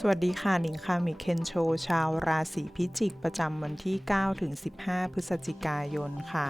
สวัสดีค่ะหนิงค่ะมิเคนโช ชาวราศีพิจิกประจำวันที่ 9 ถึง 15 พฤศจิกายนค่ะ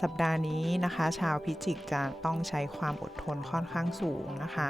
สัปดาห์นี้นะคะ ชาวพิจิกจะต้องใช้ความอดทนค่อนข้างสูงนะคะ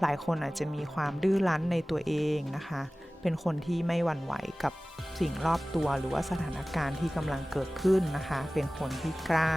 หลายคนอาจจะมีความดื้อรั้นในตัวเองนะคะ เป็นคนที่ไม่หวั่นไหวกับสิ่งรอบตัวหรือว่าสถานการณ์ที่กำลังเกิดขึ้นนะคะ เป็นคนที่กล้า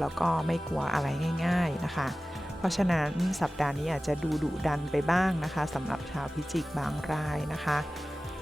แล้วก็ไม่กลัวอะไรง่าย ๆนะคะ ราะฉะนั้นสัปดาห์นี้อาจจะดูดุดันไปบ้างนะคะสำหรับชาวพิจิกบางรายนะคะ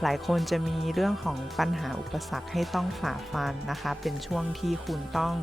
หลายคนจะมีเรื่องของปัญหาอุปสรรคให้ต้องฝ่าฟันนะคะ เป็นช่วงที่คุณต้อง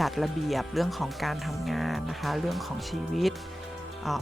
จัดระเบียบเรื่องของการทำงานนะคะ เรื่องของชีวิต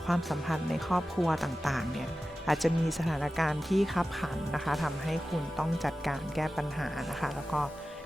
ความสัมพันธ์ในครอบครัวต่างๆเนี่ยอาจจะมีสถานการณ์ที่คับขันนะคะทำให้คุณต้องจัดการแก้ปัญหานะคะ แล้วก็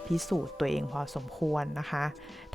พิสูจน์ตัวเองพอสมควรนะคะ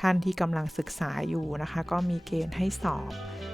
ท่านที่กำลังศึกษาอยู่นะคะ ก็มีเกณฑ์ให้สอบ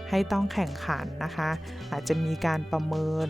ให้ต้องแข่งขันนะคะ อาจจะมีการประเมิน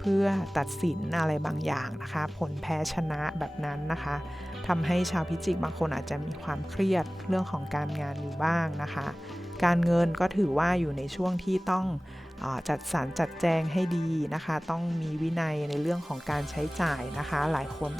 เพื่อตัดสินอะไรบางอย่างนะคะ ผลแพ้ชนะแบบนั้นนะคะทำให้ชาวพิจิกบางคนอาจจะมีความเครียดเรื่องของการงานอยู่บ้างนะคะ การเงินก็ถือว่าอยู่ในช่วงที่ต้องอจัดสรรจัดแจงให้ดีนะคะ ต้องมีวินัยในเรื่องของการใช้จ่ายนะคะ หลายคน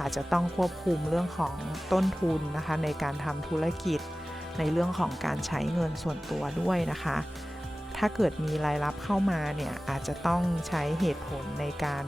อาจจะต้องควบคุมเรื่องของต้นทุนนะคะ ในการทำธุรกิจในเรื่องของการใช้เงินส่วนตัวด้วยนะคะ ถ้าเกิดมีรายรับเข้ามาเนี่ยอาจจะต้องใช้เหตุผลในการ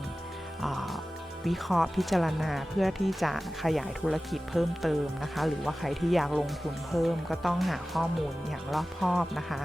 วิเคราะห์พิจารณาเพื่อที่จะขยายธุรกิจเพิ่มเติมนะคะ หรือว่าใครที่อยากลงทุนเพิ่มก็ต้องหาข้อมูลอย่างรอบคอบนะคะ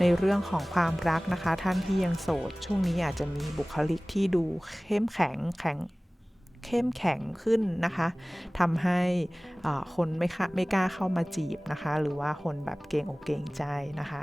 ในเรื่องของความรักนะคะ ท่านที่ยังโสด ช่วงนี้อาจจะมีบุคลิกที่ดูเข้มแข็งแข็ง เข้มแข็งขึ้นนะคะทำให้คนไม่ไม่กล้าเข้ามาจีบนะคะ หรือว่าคนแบบเกรงอกเกรงใจนะคะ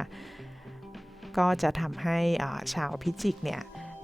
ก็จะทำให้ชาวพิจิกเนี่ย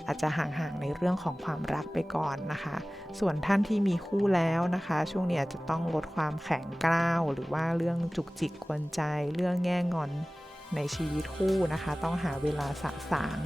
อาจจะห่างๆในเรื่องของความรักไปก่อนนะคะ ส่วนท่านที่มีคู่แล้วนะคะ ช่วงนี้อาจจะต้องลดความแข็งกร้าว หรือว่าเรื่องจุกจิกกวนใจ เรื่องแง่งอน ในชีวิตคู่นะคะ ต้องหาเวลาสะสาง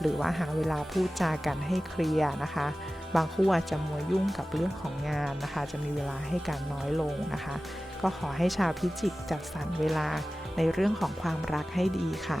หรือว่าหาเวลาพูดจากันให้เคลียร์นะคะ บางคู่อาจจะมัวยุ่งกับเรื่องของงานนะคะ จะมีเวลาให้การน้อยลงนะคะ ก็ขอให้ชาวพิจิกจัดสรรเวลาในเรื่องของความรักให้ดีค่ะ